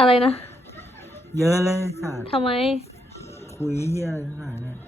อะไรนะ เยอะเลยค่ะทำไม คุยเฮียอะไรขนาดนั้น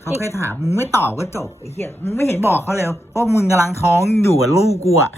เขาแค่ถามมึงไม่ตอบก็จบไอ้เฮียมึงไม่เห็นบอกเขาเลยว่ามึงกำลังท้องอยู่กับลูกกูอะ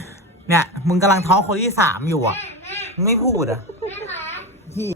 เนี่ย มึงกำลังท้องคนที่สามอยู่อะมึงไม่พูดอะพี่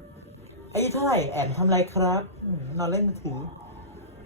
อายุเท่าไหร่แอนทำอะไรครับอืมนอนเล่นมือถือ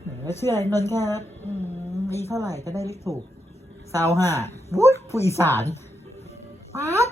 อืมแล้วชื่ออะไรนนท์ครับอืมอายุเท่าไหร่ก็ได้เลขถูกซาวห้าวุ้ยผู้อีสานป๊าด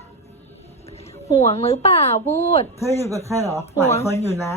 ห่วงหรือเปล่าพูด เธออยู่กับใครเหรอห่หวงลายคนอยู่นะ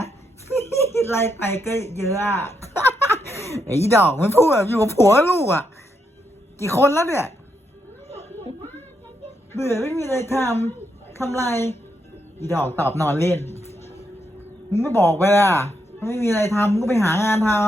ไล่ไปก็เยอะอะไอ้ดอกมันพูดแบบอยู่กับผัวลูกอะ กี่คนแล้วเนี่ย เบื่อไม่มีอะไรทำทำไร อีดอกตอบนอนเล่น มึงไม่บอกไปล่ะถ้าไม่มีอะไรทำมึงก็ไปหางานทำ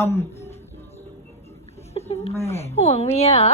แม่งห่วงเมียเหรอ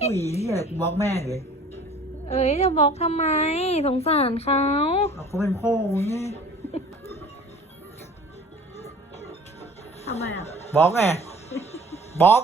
ผู้หญิงที่อะไรกูบล็อกแม่งเลย เอ้ยจะบล็อกทำไม สงสารเขาเอาเขาเป็นพ่อไงทำไมอะบล็อกไงบล็อก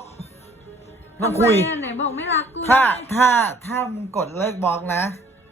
ต้องคุย ทำไมอะไหนบอกไม่รักกูถ้าเลยถ้าถ้ามึงกดเลิกบล็อกนะ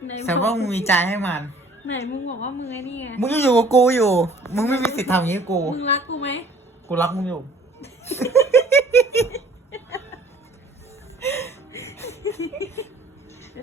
ไหนแสดงว่ามึงมีใจให้มัน ไหนมึงบอกว่ามึงไอ้นี่ไงมึงอยู่กับกูอยู่ มึงไม่มีสิทธิ์ทำอย่างนี้กับกู มึงรักกูไหมกูรักมึงอยู่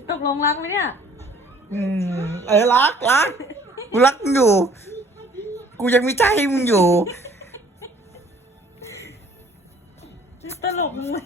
ตกลงรักไหมเนี่ย อืมเออรักรักกูรักมึงอยู่ กูยังมีใจให้มึงอยู่ ตลกมึงไหม